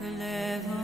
the level